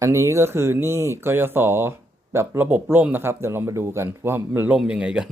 อันนี้ก็คือหนี่กยศแบบระบบล่มนะครับ เดี๋ยวเรามาดูกันว่ามันล่มยังไงกัน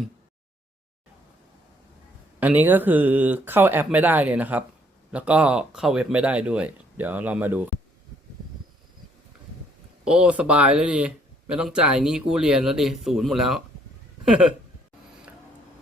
อันนี้ก็คือเข้าแอปไม่ได้เลยนะครับ แล้วก็เข้าเว็บไม่ได้ด้วย เดี๋ยวเรามาดู โอ้สบายเลยดิไม่ต้องจ่ายหนี้กู้เรียนแล้วดิศูนย์หมดแล้ว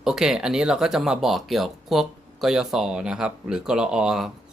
โอเค อันนี้เราก็จะมาบอกเกี่ยวกับพวกกยศนะครับ หรือกรอ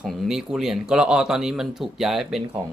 ของหนี้กู้เรียนกรอตอนนี้มันถูกย้ายเป็นของ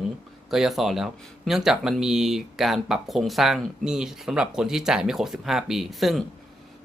กยศแล้ว เนื่องจากมันมีการปรับโครงสร้างหนี้สำหรับคนที่จ่ายไม่ครบ15 ปี ซึ่ง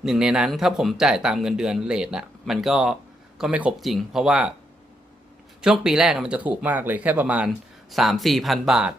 หนึ่งในนั้นถ้าผมจ่ายตามเงินเดือนเลทน่ะมันก็ก็ไม่ครบจริง เพราะว่าช่วงปีแรกมันจะถูกมากเลยแค่ประมาณ 3-4พันบาท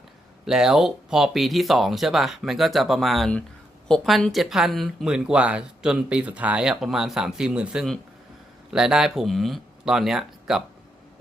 แล้วพอปีที่สองใช่ปะ่ะ มันก็จะประมาณหกพันเจ็ดพันหมื่นกว่า จนปีสุดท้ายอะ่ะประมาณสามสี่หมื่นซึ่งรายได้ผมตอนเนี้ยกับ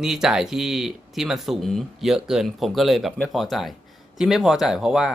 หนี้จ่ายที่ที่มันสูงเยอะเกิน ผมก็เลยแบบไม่พอจ่าย ที่ไม่พอจ่ายเพราะว่า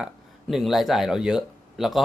หนึ่งรายจ่ายเราเยอะ แล้วก็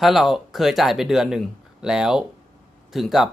ถ้าเราเคยจ่ายไปเดือนหนึ่งแล้วถึงกับ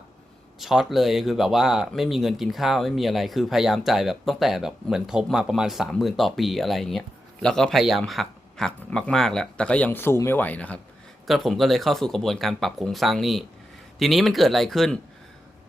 ช็อตเลยคือแบบว่าไม่มีเงินกินข้าวไม่มีอะไรคือพยายามจ่ายแบบตั้งแต่แบบเหมือนทบมาประมาณสามหมื่นต่อปีอะไรอย่างเงี้ยแล้วก็พยายามหักหักมาก ๆ แล้ว แต่ก็ยังสู้ไม่ไหวนะครับ ก็ผมก็เลยเข้าสู่กระบวนการปรับโครงสร้างนี้ทีนี้มันเกิดอะไรขึ้น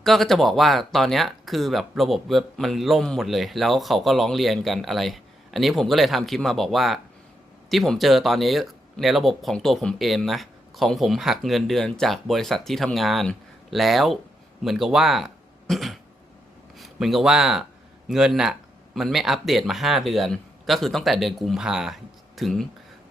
ก็จะบอกว่าตอนเนี้ยคือแบบระบบเว็บมันล่มหมดเลย แล้วเขาก็ร้องเรียนกันอะไร อันนี้ผมก็เลยทำคลิปมาบอกว่า ที่ผมเจอตอนนี้ในระบบของตัวผมเองนะ ของผมหักเงินเดือนจากบริษัทที่ทำงาน แล้วเหมือนกับว่า เหมือนกับว่าเงินน่ะ มันไม่อัปเดตมาห้าเดือน ก็คือตั้งแต่เดือนกุมภาถึง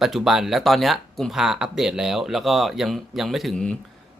ปัจจุบัน แล้วตอนนี้กุมภาอัปเดตแล้ว แล้วก็ยังยังไม่ถึง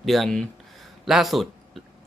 เดือนล่าสุด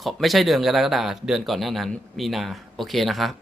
ขอไม่ใช่เดือนกรกฎาเดือนก่อนหน้านั้น มีนาโอเคนะครับ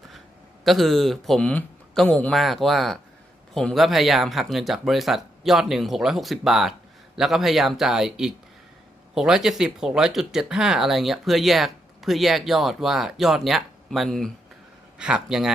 ก็คือผมก็งงมากว่า ผมก็พยายามหักเงินจากบริษัทยอดหนึ่งหกร้อยหกสิบาท แล้วก็พยายามจ่ายอีกหกร้อยเจ็ดสิบหกร้อยจุดเจ็ดห้าอะไรเงี้ยเพื่อแยกเพื่อแยกยอดว่ายอดเนี้ยมันหักยังไง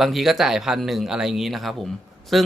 บางทีก็จ่ายพันหนึ่งอะไรอย่างนี้นะครับผมซึ่ง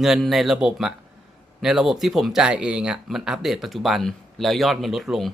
เงินในระบบอะในระบบที่ผมจ่ายเองอะมันอัปเดตปัจจุบันแล้วยอดมันลดลง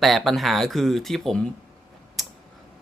แต่ปัญหาคือที่ผม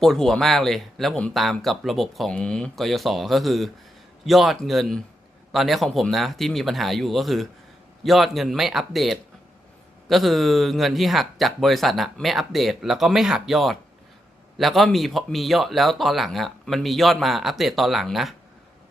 ปวดหัวมากเลย แล้วผมตามกับระบบของกยศก็คือ ยอดเงิน ตอนนี้ของผมนะ ที่มีปัญหาอยู่ก็คือ ยอดเงินไม่อัปเดต ก็คือเงินที่หักจากบริษัทอะไม่อัปเดต แล้วก็ไม่หักยอด แล้วก็มีมียอดแล้วตอนหลังอะมันมียอดมาอัปเดตตอนหลังนะ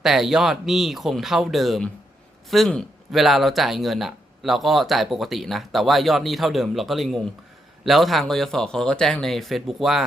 แต่ยอดหนี้คงเท่าเดิม ซึ่งเวลาเราจ่ายเงินอะ่ะเราก็จ่ายปกตินะ แต่ว่ายอดหนี้เท่าเดิมเราก็เลยงง แล้วทางกยศเขาก็แจ้งใน Facebook ว่า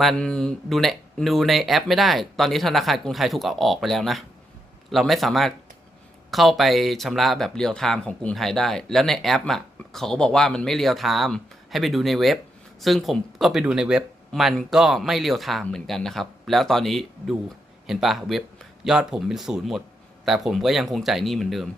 มันดูในดูในแอปไม่ได้ ตอนนี้ธนาคารกรุงไทยถูกเอาออกไปแล้วนะ เราไม่สามารถเข้าไปชำระแบบเรียลไทม์ของกรุงไทยได้ แล้วในแอปอะเขาก็บอกว่ามันไม่เรียลไทม์ให้ไปดูในเว็บ ซึ่งผมก็ไปดูในเว็บ มันก็ไม่เรียลไทม์เหมือนกันนะครับ แล้วตอนนี้ดูเห็นปะเว็บยอดผมเป็นศูนย์หมด แต่ผมก็ยังคงจ่ายหนี้เหมือนเดิม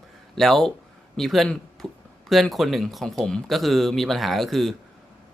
แล้วมีเพื่อน เพื่อนคนหนึ่งของผมก็คือมีปัญหาก็คือ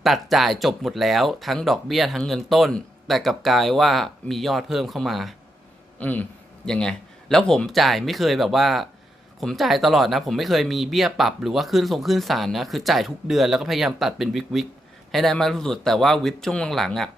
ตัดจ่ายจบหมดแล้ว ทั้งดอกเบี้ยทั้งเงินต้น แต่กลับกลายว่ามียอดเพิ่มเข้ามา อืมยังไง แล้วผมจ่ายไม่เคยแบบว่า ผมจ่ายตลอดนะ ผมไม่เคยมีเบี้ยปรับหรือว่าขึ้นทรงขึ้นศาลนะคือจ่ายทุกเดือนแล้วก็พยายามตัดเป็นวิกวิกให้ได้มากที่สุด แต่ว่าวิปช่วงหลังๆอะ่ะ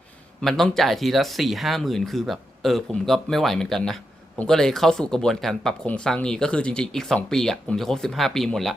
มันต้องจ่ายทีละสี่ห้าหมื่นคือแบบ เออ ผมก็ไม่ไหวเหมือนกันนะผมก็เลยเข้าสู่กระบวนการปรับโครงสร้างนี้ก็คือจริงๆ อีกสองปีอะ่ะผมจะครบสิบห้าปีหมดละ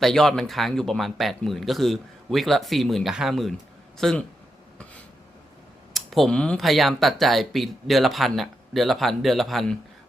แต่ยอดมันค้างอยู่ประมาณแปดหมื่นก็คือวิกละสี่หมื่นกับห้าหมื่นซึ่ง ผมพยายามตัดจ่ายปีเดือนละพันอะเดือนละพันเดือนละพัน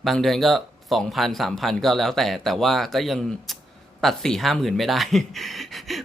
บางเดือนก็สองพันสามพันก็แล้วแต่ แต่ว่าก็ยังตัดสี่ห้าหมื่นไม่ได้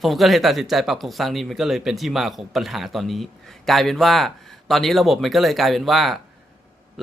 ผมก็เลยตัดสินใจปรับโครงสร้างนี้มันก็เลยเป็นที่มาของปัญหาตอนนี้ กลายเป็นว่า ตอนนี้ระบบมันก็เลยกลายเป็นว่า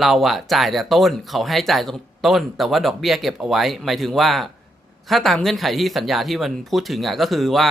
เราอะจ่ายแต่ต้น เขาให้จ่ายตรงต้น แต่ว่าดอกเบี้ยเก็บเอาไว้ หมายถึงว่า ถ้าตามเงื่อนไขที่สัญญาที่มันพูดถึงอะก็คือว่า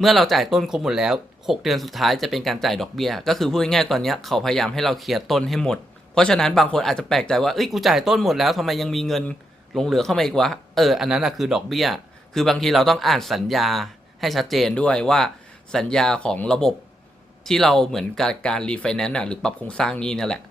เมื่อเราจ่ายต้นครบหมดแล้ว 6 เดือนสุดท้ายจะเป็นการจ่ายดอกเบี้ย ก็คือพูดง่ายๆตอนนี้เขาพยายามให้เราเคลียร์ต้นให้หมด เพราะฉะนั้นบางคนอาจจะแปลกใจว่าเอ้ยกูจ่ายต้นหมดแล้วทำไมยังมีเงินหลงเหลือเข้ามาอีกวะเอออันนั้นอะคือดอกเบี้ย คือบางทีเราต้องอ่านสัญญาให้ชัดเจนด้วยว่าสัญญาของระบบที่เราเหมือนการการรีไฟแนนซ์อะหรือปรับโครงสร้างนี้เนี่ยแหละ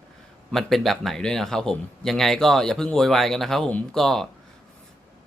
มันเป็นแบบไหนด้วยนะครับผม ยังไงก็อย่าเพิ่งโวยวายกันนะครับผมก็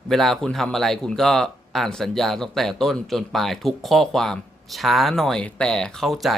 เวลาคุณทำอะไรคุณก็อ่านสัญญาตั้งแต่ต้นจนปลายทุกข้อความช้าหน่อยแต่เข้าใจ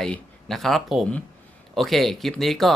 นะครับผม โอเค คลิปนี้ก็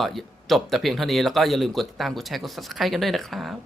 จบแต่เพียงเท่านี้แล้วก็อย่าลืมกดติดตามกดแชร์กด subscribe กันด้วยนะครับ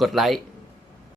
กดไลค์